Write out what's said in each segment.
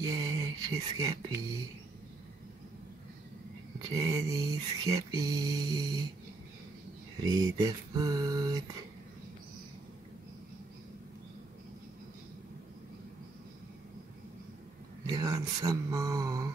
Yeah, she's happy. Jenny's happy with the food. They want some more.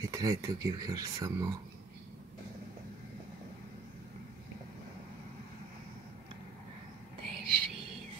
I try to give her some more. There she is.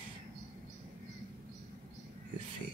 You see.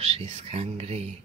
She's hungry.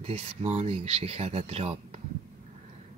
This morning she had a drop,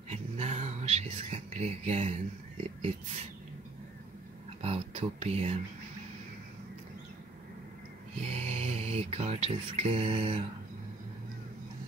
and now she's hungry again. It's about 2 p.m. Yay, gorgeous girl.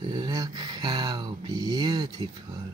Look how beautiful,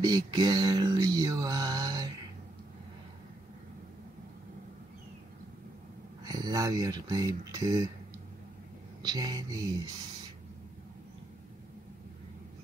big girl you are. I love your name too. Janis.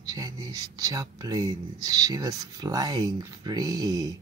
Janis Joplin. She was flying free.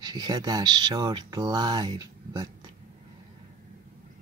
She had a short life, but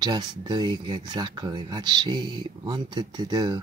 just doing exactly what she wanted to do.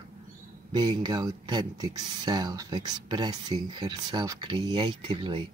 Being authentic self, expressing herself creatively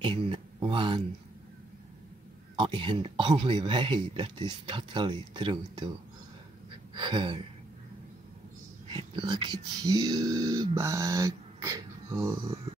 in one and only way that is totally true to her. And look at you for